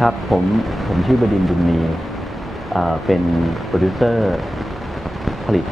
ครับผมผมชื่อบดินบุญมีเป็นโปรดิวเซอร์ผลิต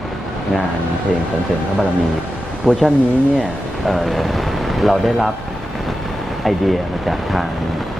งานเพลงสรรเสริญพระบารมีเวอร์ชันนี้เนี่ยเเราได้รับไอเดียมาจากทาง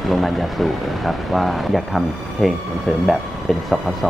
โรงงานยาสูบนะครับว่าอยากทำเพลงสรรเสริญแบบเป็นสคส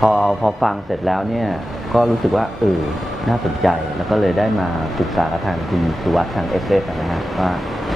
พอพอฟังเสร็จแล้วเนี่ยก็รู้สึกว่าเออน่าสนใจแล้วก็เลยได้มาปรึกษากับทางคุณสุวัสด์ทางเอสเอนะฮะว่า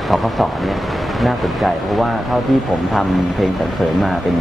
สคสเนี่ย น่าสนใจ เพราะว่าเท่าที่ผมทำเพลงสรรเสริญมาเป็น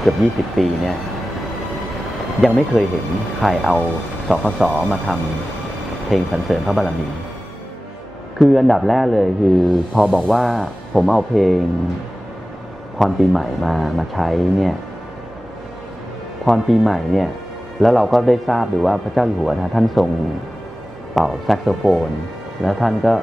เกือบ 20 ปีเนี่ย ยังไม่เคยเห็นใครเอาสคสมาทำเพลงสรรเสริญพระบารมี คืออันดับแรกเลยคือพอบอกว่าผมเอาเพลงพรปีใหม่มามาใช้เนี่ยพรปีใหม่เนี่ย แล้วเราก็ได้ทราบหรือว่าพระเจ้าอยู่หัวนะท่านทรงเป่าแซกโซโฟน แล้วท่านก็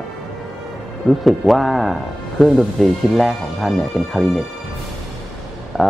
รู้สึกว่าเครื่องดนตรีชิ้นแรกของท่านเนี่ยเป็นคาริเนตเอ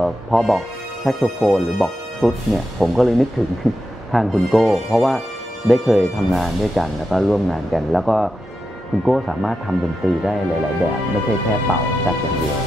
อพอบอกแซกโซโฟนหรือบอกฟลุตเนี่ยผมก็เลยนึกถึงทางคุณโก้ เพราะว่าได้เคยทำงานด้วยกันแล้วก็ร่วมงานกัน แล้วก็คุณโก้สามารถทำดนตรีได้หลาย ๆ แบบ ไม่ใช่แค่เป่าแซกอย่างเดียว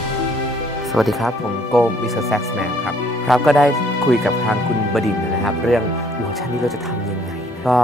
สวัสดีครับ ผมโก้มิสแซกแมนครับครับก็ได้คุยกับทางคุณบดินนะครับ เรื่องวอร์ชันนี้เราจะทำยังไง ก็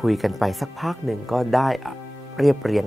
คุยกันไปสักพักหนึ่งก็ได้เรียบเรียง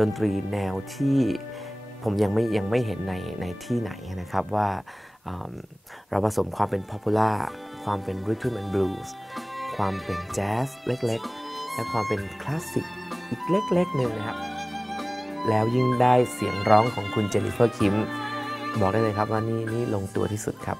ดนตรีแนวที่ผมยังไม่ยังไม่เห็นในในที่ไหนนะครับว่าอ่าเราผสมความเป็น popular ความเป็น rhythm and blues ความเป็นแจ๊สเล็กๆ และความเป็นคลาสสิกอีกเล็กๆหนึ่งนะครับ แล้วยิ่งได้เสียงร้องของคุณเจนนิเฟอร์คิม บอกได้เลยครับว่านี่นี่ลงตัวที่สุดครับ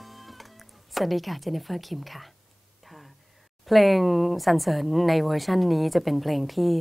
สวัสดีค่ะเจเนฟเฟอร์คิมค่ะ เพลงสรรเสริญในเวอร์ชันนี้จะเป็นเพลงที่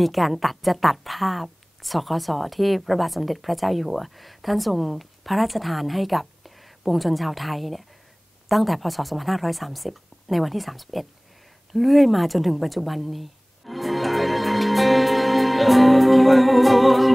มีการตัดจะตัดภาพสคสที่พระบาทสมเด็จพระเจ้าอยู่หัวท่านทรงพระราชทานให้กับปวงชนชาวไทยเนี่ยตั้งแต่พศ 2530 ในวันที่ 31 เรื่อยมาจนถึงปัจจุบันนี้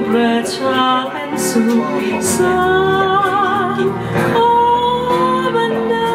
ประชาเป็นสุขสารขอบรรดา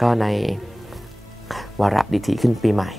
ก็ใน วาระดิถีขึ้นปีใหม่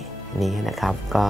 นี้นะครับ ก็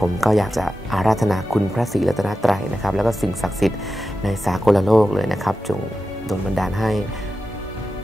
ผมก็อยากจะอาราธนาคุณพระศรีรัตนตรัยนะครับ แล้วก็สิ่งศักดิ์สิทธิ์ในสากลโลกเลยนะครับ จงดลบันดาลให้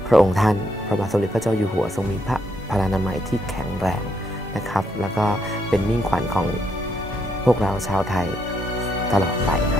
พระองค์ท่าน พระบาทสมเด็จพระเจ้าอยู่หัวทรงมีพระพลานามัยที่แข็งแรงนะครับ แล้วก็เป็นมิ่งขวัญของพวกเราชาวไทยตลอดไปครับ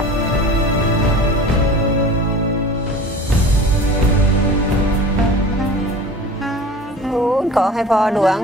ขอให้พอหลวง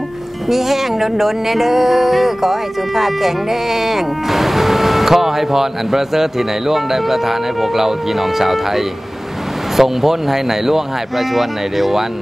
มีแห้งดนๆแน่เด้อขอให้สุขภาพแข็งแรงข้อให้พรอันประเสริฐที่ไหนล่วงได้ประทานให้พวกเราพี่น้องชาวไทยส่งพ้นให้ไหนล่วงให้ประชวนในเร็ววัน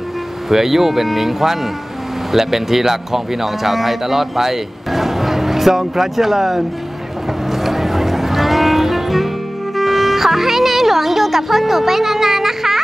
เผื่อยู่เป็นหมิงควันและเป็นที่รักของพี่น้องชาวไทยตลอดไปทรงพระเจริญขอให้ในหลวงอยู่กับพวกหนูไปนานๆนะคะ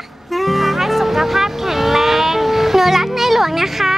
วงนะคะ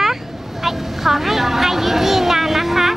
ขอให้อายุยืนนานนะคะ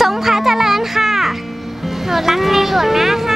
ทรงพระเจริญค่ะ หนูรักในหลวงนะคะ